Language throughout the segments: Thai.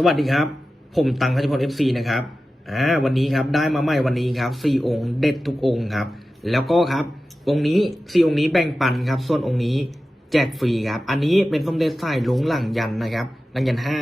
สวัสดีครับ ผมตังคัชพลเอฟซีนะครับอ่าวันนี้ครับได้มาใหม่วันนี้ครับสี่องค์เด็ดทุกองค์ครับ แล้วก็ครับองค์นี้สี่องค์นี้แบ่งปันครับ ส่วนองค์นี้แจกฟรีครับ อันนี้เป็นสมเด็จสายหลวงหลังยันนะครับหลังยันห้า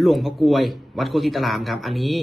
หลวงพ่อกวย วัดโคสิตารามครับ อันนี้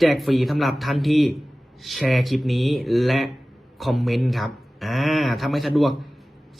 แจกฟรีสำหรับท่านที่แชร์คลิปนี้และคอมเมนต์ครับอ่าถ้าไม่สะดวก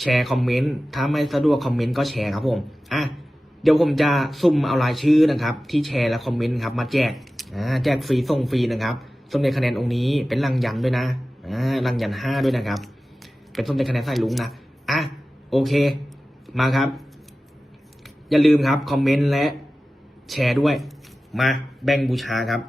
แชร์คอมเมนต์ถ้าไม่สะดวกคอมเมนต์ก็แชร์ครับผมอะ เดี๋ยวผมจะซุ่มเอารายชื่อนะครับ ที่แชร์และคอมเมนต์ครับมาแจกอ่าแจกฟรีส่งฟรีนะครับสมเด็จคะแนนองค์นี้เป็นลังยันด้วยนะอ่าลังยันห้าด้วยนะครับ เป็นสมเด็จคะแนนไส้ลุงนะอะโอเค มาครับ อย่าลืมครับคอมเมนต์และแชร์ด้วย มาแบ่งบูชาครับ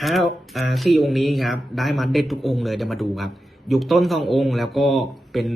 ห้าอ่าสี่องค์นี้ครับ ได้มาเด็ดทุกองค์เลยเดี๋ยวมาดูครับยุคต้นสององค์ แล้วก็เป็น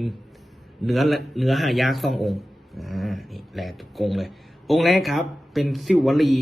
เนื้อและเนื้อหายากสององค์อ่านี่แหละทุกองเลย องค์แรกครับ เป็นสิวลี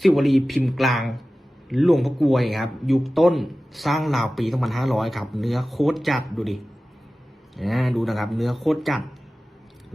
สิวลีพิมพ์กลางหลวงพ่อกวยครับ ยุคต้นสร้างราวปี 2500 ครับ เนื้อโคตรจัดดูดิอ่าดูนะครับ เนื้อโคตรจัด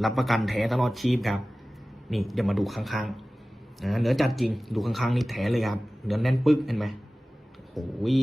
รับประกันแท้ตลอดชีพครับ นี่เดี๋ยวมาดูข้างๆอ่าเนื้อจัดจริง ดูข้างๆนี่แท้เลยครับ เนื้อแน่นปึ๊กเห็นไหมโอ้ย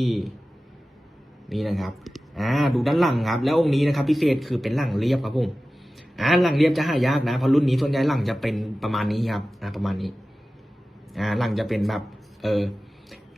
นี่นะครับ อ่า ดูด้านหลังครับ แล้วองค์นี้นะครับ พิเศษคือเป็นหลังเรียบครับผม อ่าหลังเรียบจะหายากนะเพราะรุ่นนี้ส่วนใหญ่หลังจะเป็นประมาณนี้ครับอ่าประมาณนี้อ่าหลังจะเป็นแบบ เออ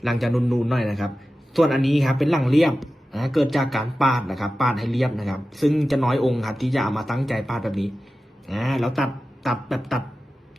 หลังจะนูนๆหน่อยนะครับ ส่วนอันนี้ครับเป็นหลังเรียบอ่าเกิดจากการปาดนะครับ ปาดให้เรียบนะครับ ซึ่งจะน้อยองค์ครับ ที่จะเอามาตั้งใจปาดแบบนี้อ่าแล้วตัดตัดแบบตัด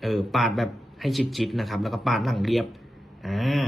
เออปาดแบบให้ชิดๆนะครับ แล้วก็ปาดหลังเรียบอ่า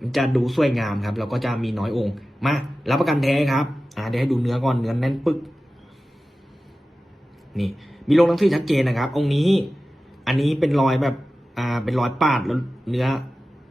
มันจะดูสวยงามครับ แล้วก็จะมีน้อยองค์ มารับประกันแท้ครับอ่าเดี๋ยวให้ดูเนื้อก่อนเนื้อแน่นปึ๊ก นี่ มีลงหนังสือชัดเจนนะครับ องค์นี้ อันนี้เป็นรอยแบบอ่าเป็นรอยปาดแล้วเนื้อ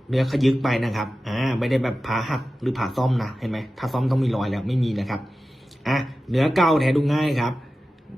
เนื้อขยึกไปนะครับอ่าไม่ได้แบบผ่าหักหรือผ่าซ่อมนะเห็นไหมถ้าซ่อมต้องมีรอยแล้วไม่มีนะครับอะเนื้อเก่าแท้ดูง่ายครับ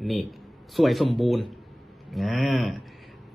นี่ สวยสมบูรณ์อ่า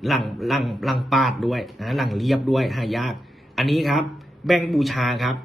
หลังหลังหลังปาดด้วยนะหลังเรียบด้วยหายาก อันนี้ครับ แบ่งบูชาครับ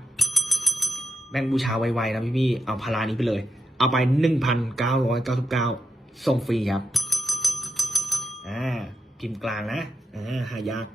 แบ่งบูชาไวๆนะพี่ๆเอาพารานี้ไปเลย เอาไปหนึ่งพันเก้าร้อยเก้าสิบเก้า ส่งฟรีครับ อ่า พิมพ์กลางนะ อ่า หายาก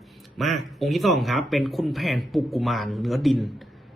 มา องค์ที่สองครับ เป็นคุณแผนปุกกุมารเนื้อดิน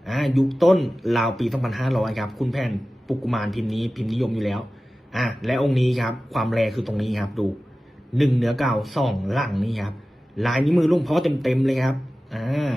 อ่า ยุคต้นราวปี 2500 ครับ คุณแผนปุกกุมารพิมพ์นี้ พิมพ์นิยมอยู่แล้ว อ่า และองค์นี้ครับ ความแรงคือตรงนี้ครับ ดูหนึ่งเนื้อเก่าสองหลังนี่ครับ ลายนิ้วมือลุงพ่อเต็มๆเลยครับ อ่า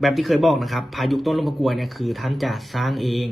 แบบที่เคยบอกนะครับ พายุคต้นลมพะกวยเนี่ยคือท่านจะสร้างเอง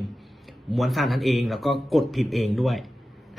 ม้วนสร้างท่านเอง แล้วก็กดพิมพ์เองด้วย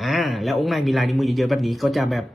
อ่า แล้วองค์ในมีลายนิ้วมือเยอะๆแบบนี้ก็จะแบบ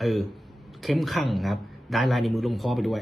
เออ เข้มขังครับ ได้ลายนิ้วมือลงพ่อไปด้วย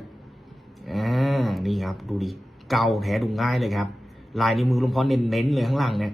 อ่า นี่ครับ ดูดิ เก่าแท้ดูง่ายเลยครับ ลายนิ้วมือลงพ่อเน้นๆเลยข้างหลังเนี่ย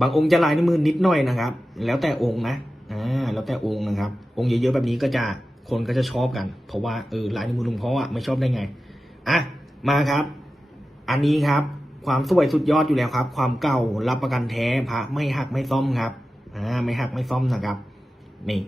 บางองค์จะลายนิ้วมือนิดหน่อยนะครับ แล้วแต่องค์นะ อ่า แล้วแต่องค์นะครับ องค์เยอะๆแบบนี้ก็จะ คนก็จะชอบกัน เพราะว่า เออ ลายนิ้วมือลงพ่ออะไม่ชอบได้ไง อะ มาครับ อันนี้ครับ ความสวยสุดยอดอยู่แล้วครับ ความเก่ารับประกันแท้พระไม่หักไม่ซ่อมครับอ่าไม่หักไม่ซ่อมนะครับ นี่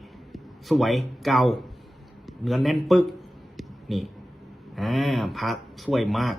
สวยเก่า เนื้อแน่นปึ๊กนี่อ่าพระสวยมาก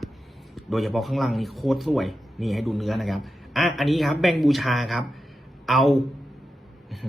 โดยเฉพาะข้างล่างนี่โคตรสวย นี่ให้ดูเนื้อนะครับอะอันนี้ครับ แบ่งบูชาครับ เอาอ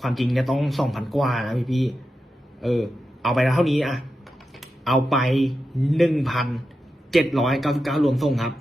ความจริงเนี่ยต้องสองพันกว่านะพี่พี่เออ เอาไปแล้วเท่านี้อะ เอาไปหนึ่งพันเจ็ดร้อยเก้าสิบเก้ารวมส่งครับ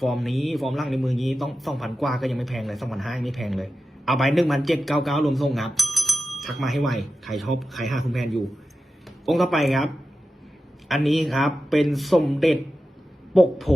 ฟอร์มนี้ฟอร์มล่างในมือนี้ต้องสองพันกว่าก็ยังไม่แพงเลยสองพันห้าไม่แพงเลย เอาไปหนึ่งพันเจ็ดเก้าเก้ารวมส่งครับทักมาให้ไวใครชอบใครห้าคุณแพนอยู่ องค์ต่อไปครับ อันนี้ครับเป็นสมเด็จปกโพ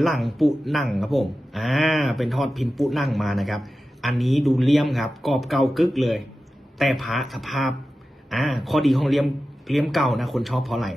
หลังปุนั่งครับผมอ่าเป็นทอดพิมพ์ปุนั่งมานะครับ อันนี้ดูเลี่ยมครับกรอบเก่ากึกเลย แต่พระสภาพอ่าข้อดีของเลี่ยมเลี่ยมเก่านะคนชอบเพราะอะไร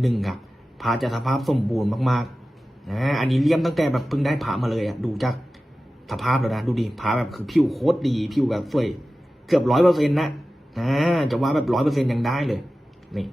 หนึ่งครับพระจะสภาพสมบูรณ์มากๆ อ่าอันนี้เลี่ยมตั้งแต่แบบเพิ่งได้พระมาเลยอะดูจากสภาพแล้วนะ ดูดิพระแบบคือผิวโคตรดี ผิวแบบสวย เกือบร้อยเปอร์เซ็นต์นะอ่าจะว่าแบบร้อยเปอร์เซ็นต์ยังได้เลย นี่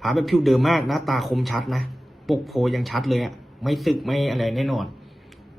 ผาแบบผิวเดิมมากหน้าตาคมชัดนะ ปกโพยังชัดเลยอะไม่สึกไม่อะไรแน่นอน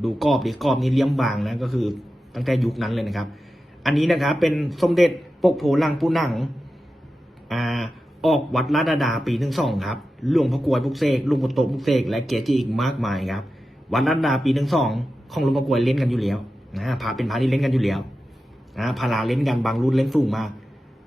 ดูกรอบดิกรอบนี้เลี้ยมบางนะก็คือตั้งแต่ยุคนั้นเลยนะครับ อันนี้นะครับเป็นสมเด็จปกโพลังปูหนัง อ่า ออกวัดลาดาดาปีหนึ่งสองครับหลวงพ่อกวยบุกเสกหลวงพ่อโตบุกเสกและเกจิอีกมากมายครับ วัดลาดาดาปีหนึ่งสองของหลวงพ่อกวยเล่นกันอยู่แล้วนะพาเป็นพาที่เล่นกันอยู่แล้วนะพาราเล่นกันบางรุ่นเล่นสูงมาก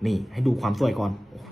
นี่ให้ดูความสวยก่อน โอ้โห